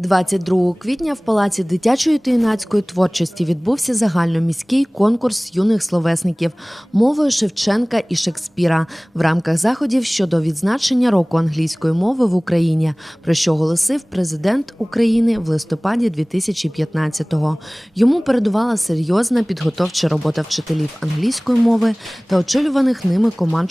22 квітня в Палаці дитячої та юнацької творчості відбувся загальноміський конкурс юних словесників мовою Шевченка і Шекспіра в рамках заходів щодо відзначення року англійської мови в Україні, про що оголосив президент України в листопаді 2015-го. Йому передувала серйозна підготовча робота вчителів англійської мови та очолюваних ними команд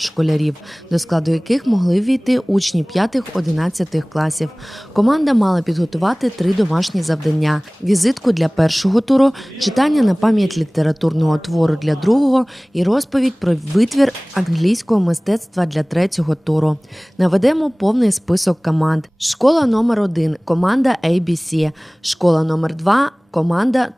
школярів, до складу яких могли війти учні 5-11 класів. Команда мала підготувати три домашні завдання: візитку для першого туру, читання на пам'ять літературного твору для другого і розповідь про витвір англійського мистецтва для третього туру. Наведемо повний список команд: школа номер 1 команда ABC, школа номер 2 Команда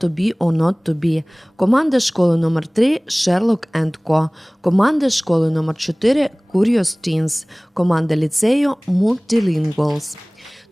Not To Be, команда школи номер 3 Sherlock Co, команда школи номер 4 Curious Teens, команда ліцею Multilinguals.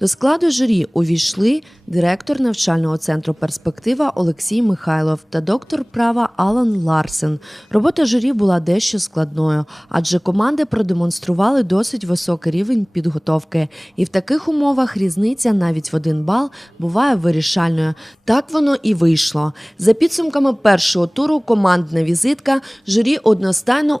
До складу журі увійшли директор навчального центру Перспектива Олексій Михайлов та доктор права Алан Ларсен. Робота журі була дещо складною, адже команди продемонстрували досить високий рівень підготовки, і в таких умовах різниця навіть в один бал буває вирішальною. Так воно і вийшло. За підсумками першого туру командна візитка журі одностайно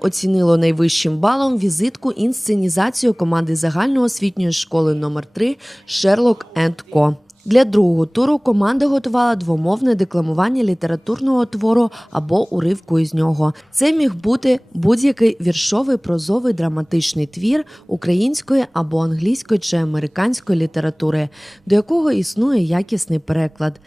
оцінило найвищим балом візитку інсценізацію команди загальноосвітньої школи номер 3 Шерлок Co. Для другого туру команда готувала двомовне декламування літературного твору або уривку із нього. Це міг бути будь-який віршовий прозовий драматичний твір української або англійської чи американської літератури, до якого існує якісний переклад.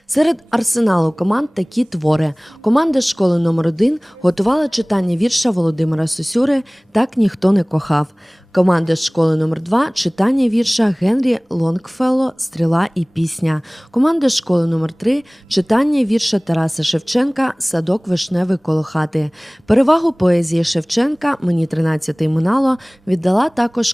Серед арсеналу команд такі твори. Команда школи номер 1 готувала читання вірша Володимира Сосюри Так ніхто не кохав. Команда школи номер 2 читання вірша Генрі Лонгфелло Стріла і пісня. Команда школи номер 3 читання вірша Тараса Шевченка Садок вишневий коло хати. Перевагу поезії Шевченка Мені 13 минало віддала також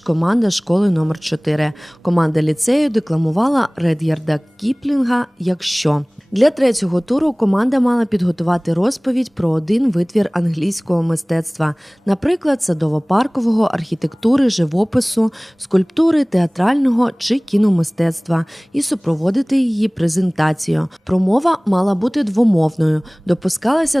команда школи номер 4 Команда ліцею декламувала Ред'ярда Кіплінга Якщо. Для третього туру команда мала підготувати розповідь про один витвір англійського мистецтва, наприклад, садово-паркового, архітектури, живопису, скульптури, театрального чи кіномистецтва, і супроводити її презентацію. Промова мала бути двомовною, допускалася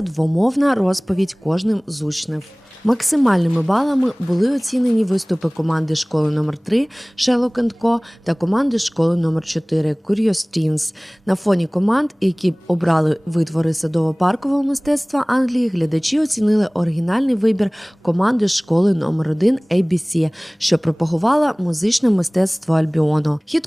двомовна розповідь кожним з учнів. Максимальними балами були оцінені виступи команди школи номер 3 Sherlock Co та команди школи номер 4 Curious Teens. На фоні команд, які обрали витвори садово-паркового мистецтва Англії, глядачі оцінили оригінальний вибір команди школи номер 1 ABC, що пропагувала музичне мистецтво Альбіону. Хід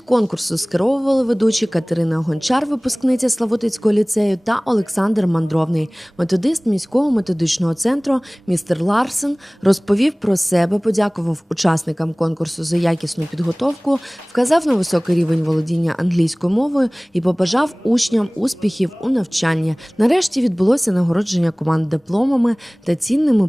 конкурсу скеровували ведучі Катерина Гончар, випускниця Славутицького ліцею, та Олександр Мандровний, методист міського методичного центру містер Ларсен розповів про себе, подякував учасникам конкурсу за якісну підготовку, вказав на високий рівень володіння англійською мовою і побажав учням успіхів у навчанні. Нарешті відбулося нагородження команд дипломами та цінними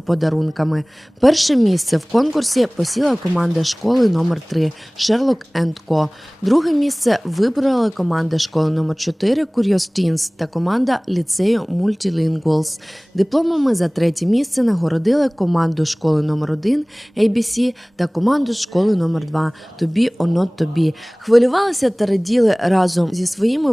подарунками. Перше місце в конкурсі посіла команда школи номер 3 Sherlock Co. Друге місце вибрала команда школи номер 4 Curious Teens та команда ліцею Multilinguals. Дипломами за третє місце нагородили команду школи номер 1 ABC та команду школи номер 2 Тобі оно Be. Хвилювалися та раділи разом зі своїми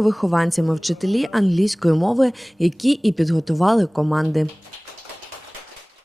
вихованцями вчителі англійської мови, які і підготували команди.